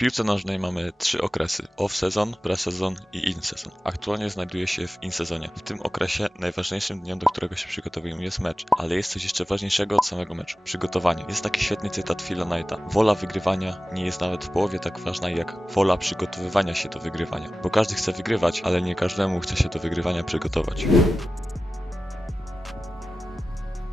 piłce nożnej mamy trzy okresy: off-sezon, pre-sezon i in-sezon. Aktualnie znajduję się w in-sezonie. W tym okresie najważniejszym dniem, do którego się przygotowuję jest mecz, ale jest coś jeszcze ważniejszego od samego meczu. Przygotowanie. Jest taki świetny cytat Phila Knighta. Wola wygrywania nie jest nawet w połowie tak ważna jak wola przygotowywania się do wygrywania. Bo każdy chce wygrywać, ale nie każdemu chce się do wygrywania przygotować.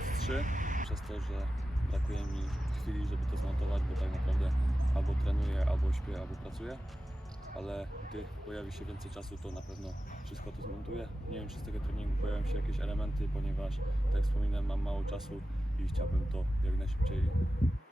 X3 przez to, że brakuje mi chwili, żeby to zmontować, bo tak naprawdę albo trenuję, albo śpię, albo pracuję ale gdy pojawi się więcej czasu, to na pewno wszystko to zmontuję. Nie wiem, czy z tego treningu pojawią się jakieś elementy, ponieważ, tak jak wspominałem, mam mało czasu i chciałbym to jak najszybciej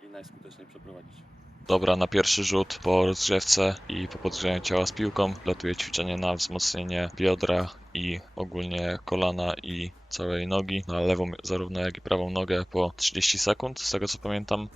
i najskuteczniej przeprowadzić. Dobra, na pierwszy rzut po rozgrzewce i po podgrzewaniu ciała z piłką latuję ćwiczenie na wzmocnienie biodra i ogólnie kolana i całej nogi na lewą zarówno jak i prawą nogę po 30 sekund, z tego co pamiętam.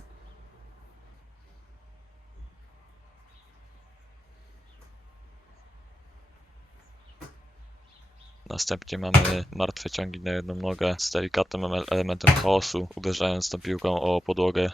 Następnie mamy martwe ciągi na jedną nogę z delikatnym ele- elementem chaosu, uderzając tą piłką o podłogę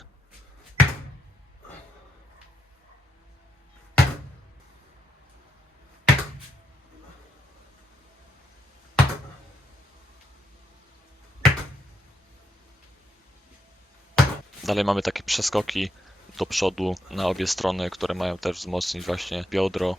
Dalej mamy takie przeskoki do przodu na obie strony, które mają też wzmocnić właśnie biodro.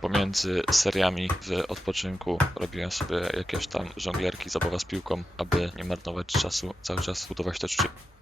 Pomiędzy seriami w odpoczynku robiłem sobie jakieś tam żonglierki, zabawa z piłką, aby nie marnować czasu, cały czas budować te ćwiczenia.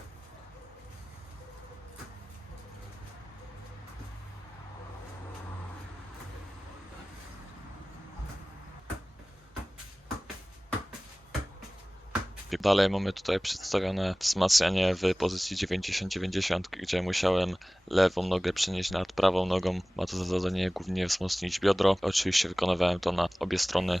Dalej mamy tutaj przedstawione wzmacnianie w pozycji 90-90, gdzie musiałem lewą nogę przenieść nad prawą nogą. Ma to za zadanie głównie wzmocnić biodro. Oczywiście wykonywałem to na obie strony.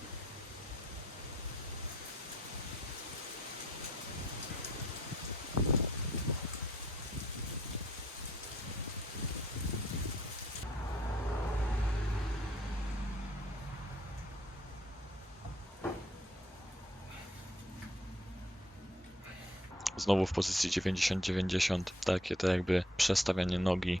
Znowu w pozycji 90-90, takie to jakby przestawianie nogi.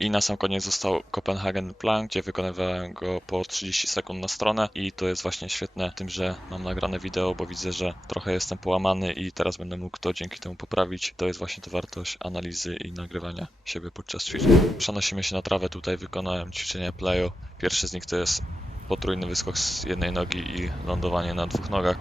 I na sam koniec został Copenhagen Plank, gdzie wykonywałem go po 30 sekund na stronę i to jest właśnie świetne tym, że mam nagrane wideo, bo widzę, że trochę jestem połamany i teraz będę mógł to dzięki temu poprawić. To jest właśnie to wartość analizy i nagrywania siebie podczas ćwiczeń. Przenosimy się na trawę, tutaj wykonałem ćwiczenie playo. Pierwszy z nich to jest potrójny wyskok z jednej nogi i lądowanie na dwóch nogach.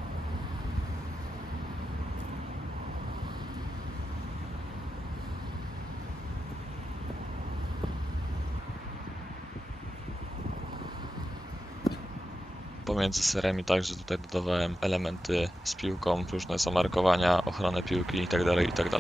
Pomiędzy seriami także tutaj dodawałem elementy z piłką, różne zamarkowania, ochronę piłki itd. itd.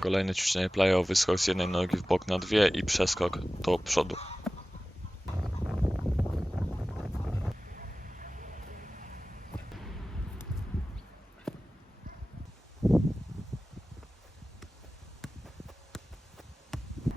Kolejne ćwiczenie plyo, wyskok z jednej nogi w bok na dwie i przeskok do przodu.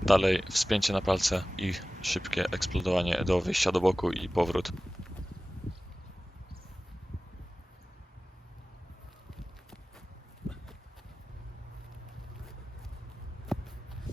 Dalej wspięcie na palce i szybkie eksplodowanie do wyjścia do boku i powrót.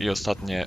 I ostatnie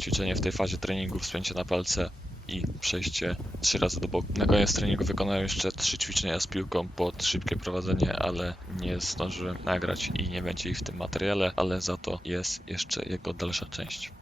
ćwiczenie w tej fazie treningu, wspięcie na palce i przejście trzy razy do boku. Na koniec treningu wykonałem jeszcze trzy ćwiczenia z piłką pod szybkie prowadzenie, ale nie zdążyłem nagrać i nie będzie ich w tym materiale, ale za to jest jeszcze jego dalsza część.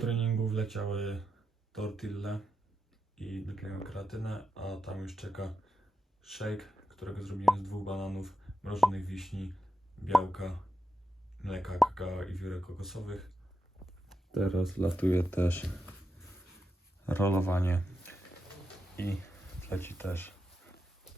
treningu wleciały tortille i dopiero kreatynę, a tam już czeka shake, którego zrobiłem z dwóch bananów, mrożonych wiśni, białka, mleka, kakao i wiórek kokosowych. Teraz wlatuje też rolowanie i leci też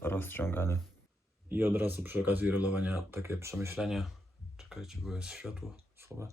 rozciąganie. I od razu przy okazji rolowania takie przemyślenie. Czekajcie, bo jest światło słabe.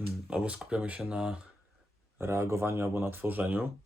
Mm, Albo skupiamy się na reagowaniu, albo na tworzeniu.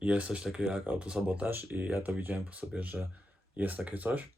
I Jest coś takiego jak autosabotaż i ja to widziałem po sobie, że jest takie coś.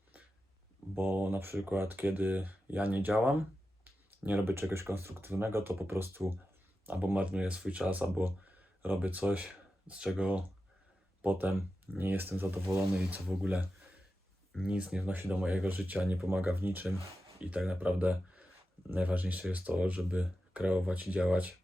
Bo na przykład kiedy ja nie działam, nie robię czegoś konstruktywnego, to po prostu albo marnuję swój czas, albo robię coś, z czego potem nie jestem zadowolony i co w ogóle nic nie wnosi do mojego życia, nie pomaga w niczym i tak naprawdę najważniejsze jest to, żeby kreować i działać.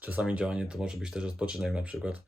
Czasami działanie to może być też odpoczynek na przykład,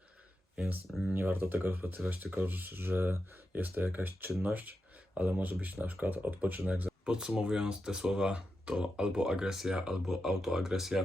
więc nie warto tego rozpatrywać tylko, że jest to jakaś czynność, ale może być na przykład odpoczynek. Podsumowując te słowa, to albo agresja, albo autoagresja.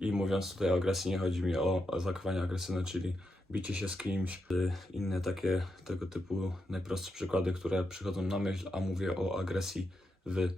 I mówiąc tutaj o agresji, nie chodzi mi o zachowanie agresywne, czyli bicie się z kimś, inne takie tego typu najprostsze przykłady, które przychodzą na myśl, a mówię o agresji w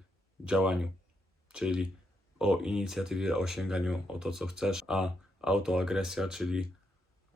działaniu, czyli o inicjatywie, o sięganiu o to, co chcesz, a autoagresja, czyli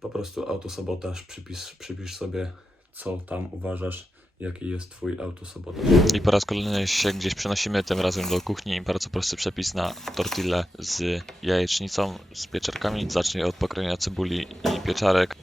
po prostu autosabotaż, przypisz, przypisz sobie, co tam uważasz, jaki jest twój autosabotaż. I po raz kolejny się gdzieś przenosimy, tym razem do kuchni. Bardzo prosty przepis na tortillę z jajecznicą, z pieczarkami. Zacznij od pokrojenia cebuli i pieczarek.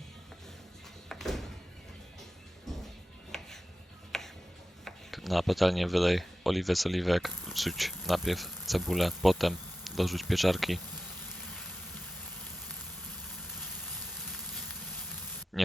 Na patelnię wylej oliwę z oliwek, wrzuć najpierw cebulę, potem dorzuć pieczarki.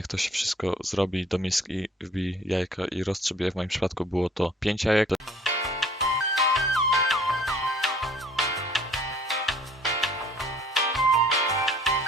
Niech to się wszystko zrobi, do miski wbij jajka i roztrzebie. W moim przypadku było to 5 jajek.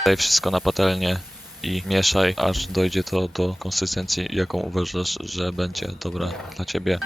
Daj wszystko na patelnię i mieszaj, aż dojdzie to do konsystencji, jaką uważasz, że będzie dobra dla ciebie.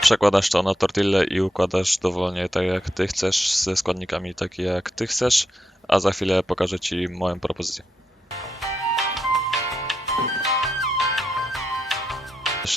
Przekładasz to na tortillę i układasz dowolnie tak jak ty chcesz, ze składnikami takie jak ty chcesz, a za chwilę pokażę ci moją propozycję.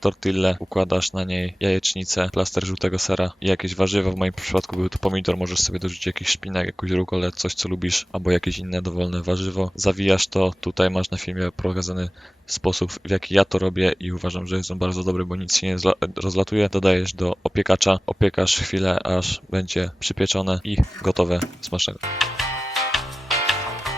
Tortillę, układasz na niej jajecznicę, plaster żółtego sera i jakieś warzywa. W moim przypadku był to pomidor, możesz sobie dorzucić jakiś szpinak, jakąś rukolę, coś co lubisz, albo jakieś inne dowolne warzywo. Zawijasz to, tutaj masz na filmie pokazany sposób, w jaki ja to robię i uważam, że jest on bardzo dobry, bo nic się nie zla- rozlatuje. Dodajesz do opiekacza, opiekasz chwilę, aż będzie przypieczone i gotowe. Smacznego.